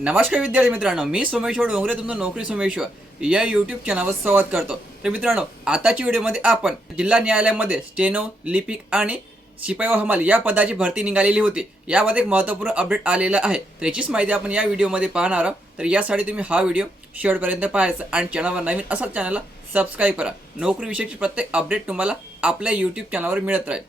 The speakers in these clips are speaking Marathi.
नमस्कार विद्यार्थी मित्रांनो मी सोमेश्वर डोंगरे तुमचं नोकरी सोमेश्वर. या युट्यूब चॅनलवर संवाद करतो. तर मित्रांनो आताच्या व्हिडिओमध्ये आपण जिल्हा न्यायालयामध्ये स्टेनो लिपिक आणि शिपाई व हमाल या पदाची भरती निघालेली होती. यामध्ये एक महत्त्वपूर्ण अपडेट आलेला आहे. तर याचीच माहिती आपण या व्हिडिओमध्ये पाहणार आहोत. तर यासाठी तुम्ही हा व्हिडिओ शेवटपर्यंत पाहायचा आणि चॅनलवर नवीन असाल चॅनलला सबस्क्राईब करा. नोकरीविषयीची प्रत्येक अपडेट तुम्हाला आपल्या यूट्यूब चॅनलवर मिळत राहील.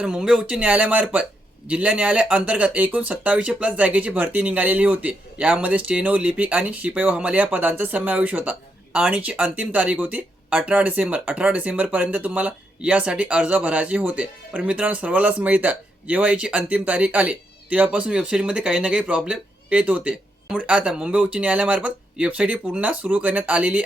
तर मुंबई उच्च न्यायालयामार्फत जिल्हा न्यायालय अंतर्गत एकूण सत्तावीसशे प्लस जागेची भरती निघालेली होती. यामध्ये स्टेनो लिपिक आणि शिपाई व हमाल या पदांचा समावेश होता. आणिची अंतिम तारीख होती अठरा डिसेंबर. अठरा डिसेंबर पर्यंत तुम्हाला यासाठी अर्ज भरायचे होते. पण मित्रांनो सर्वांनाच माहीत आहे जेव्हा याची अंतिम तारीख आली तेव्हापासून वेबसाईटमध्ये काही ना काही प्रॉब्लेम येत होते. त्यामुळे आता मुंबई उच्च न्यायालयामार्फत वेबसाईट ही पुन्हा सुरू करण्यात आलेली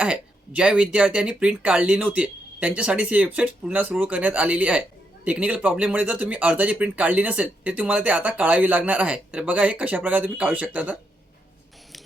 आहे. ज्या विद्यार्थ्यांनी प्रिंट काढली नव्हती त्यांच्यासाठी ही वेबसाईट पुन्हा सुरू करण्यात आलेली आहे. टेक्निकल प्रॉब्लेममुळे जर तुम्ही अर्धाची प्रिंट काढली नसेल तर तुम्हाला ते आता काढावी लागणार आहे. तर बघा हे कशाप्रकारे तुम्ही काढू शकता तर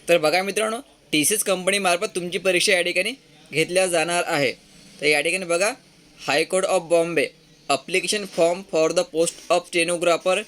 तर बघा मित्रांनो टी सी एस कंपनीमार्फत तुमची परीक्षा या ठिकाणी घेतल्या जाणार आहे. तर या ठिकाणी बघा high court of Bombay application form for the post of stenographer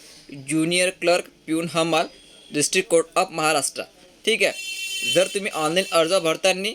junior clerk peon हमाल डिस्ट्रिक्ट कोर्ट ऑफ महाराष्ट्र ठीक आहे? जर तुम्ही ऑनलाईन अर्ज भरताना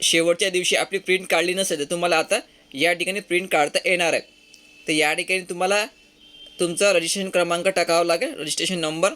शेवटच्या दिवशी आपली प्रिंट काढली नसेल तर तुम्हाला आता या ठिकाणी प्रिंट काढता येणार आहे. तर या ठिकाणी तुम्हाला तुमचा रजिस्ट्रेशन क्रमांक टाकावा लागेल. रजिस्ट्रेशन नंबर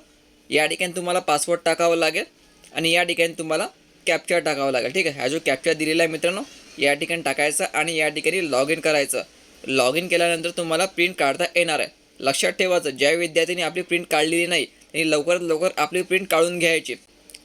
या ठिकाणी तुम्हाला पासवर्ड टाकावं लागेल. आणि या ठिकाणी तुम्हाला कॅप्चर टाकावं लागेल. ठीक आहे? हा जो कॅप्चर दिलेला आहे मित्रांनो या ठिकाणी टाकायचा आणि या ठिकाणी लॉग इन करायचं. लॉग इन केल्यानंतर तुम्हाला प्रिंट काढता येणार आहे. लक्षात ठेवायचं ज्या विद्यार्थ्यांनी आपली प्रिंट काढलेली नाही त्यांनी लवकरात लवकर आपली प्रिंट काढून घ्यायची.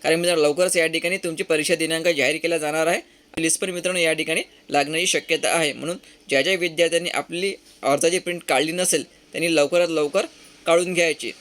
कारण मित्रांनो लवकरच या ठिकाणी तुमची परीक्षा दिनांक जाहीर केला जाणार आहे. लिस्ट पण मित्रांनो या ठिकाणी लागण्याची शक्यता आहे. म्हणून ज्या ज्या विद्यार्थ्यांनी आपली अर्जाची प्रिंट काढली नसेल त्यांनी लवकरात लवकर काढून घ्यायची.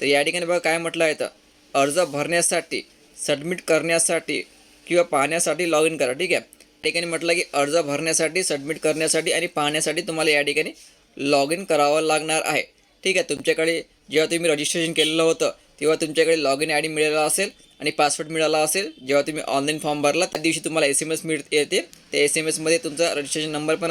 तर या ठिकाणी बघा काय म्हटलं आहे तर अर्ज भरण्यासाठी सबमिट करण्यासाठी किंवा पाहण्यासाठी लॉग इन करा. ठीक आहे? या ठिकाणी म्हटलं की अर्ज भरण्यासाठी सबमिट करण्यासाठी आणि पाहण्यासाठी तुम्हाला या ठिकाणी लॉग इन करावं लागणार आहे. ठीक आहे? तुमच्याकडे जेव्हा तुम्ही रजिस्ट्रेशन केलेलं होतं तेव्हा तुमच्याकडे लॉग इन आय डी मिळाला असेल आणि पासवर्ड मिळाला असेल जेव्हा तुम्ही ऑनलाईन फॉर्म भरला त्या दिवशी तुम्हाला एस एम एस मिळ येते. त्या एस एम एसमध्ये तुमचा रजिस्ट्रेशन नंबर पण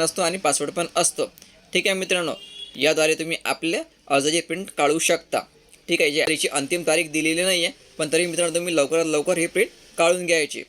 असतो आणि पासवर्ड पण असतो. ठीक आहे मित्रांनो याद्वारे तुम्ही आपल्या अर्जाची प्रिंट काढू शकता. ठीक आहे याची अंतिम तारीख दिलेली नाही आहे पण तरी मित्रांनो तुम्ही लवकरात लवकर ही प्रिंट काढून घ्यायची.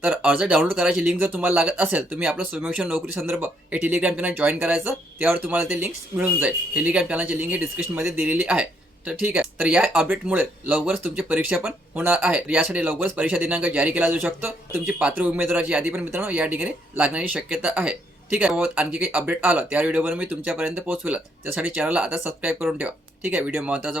तर अर्ज डाउनलोड करायची लिंक जर तुम्हाला लागत असेल तुम्ही आपलं सोमेशन नोकरी संदर्भ हे टेलिग्राम चॅनल जॉईन करायचं त्यावर तुम्हाला ते लिंक्स मिळून जाईल. टेलिग्राम चॅनलची लिंक हे डिस्क्रिप्शनमध्ये दिलेली आहे. तर ठीक आहे. तर या अपडेटमुळे लवकरच तुमची परीक्षा पण होणार आहे. यासाठी लवकरच परीक्षा दिनांक जारी केला जाऊ शकतो. तुमची पात्र उमेदवाराची यादी पण मित्रांनो या ठिकाणी लागण्याची शक्यता आहे. ठीक आहे. आणखी काही अपडेट आलं त्या व्हिडिओवर मी तुमच्यापर्यंत पोहोचवलं. त्यासाठी चॅनलला आता सबस्क्राईब करून ठेवा. ठीक आहे. व्हिडिओ महत्त्वाचा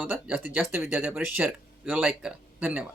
होता. जास्तीत जास्त विद्यार्थ्यापर्यंत शेअर करा. लाईक करा. धन्यवाद.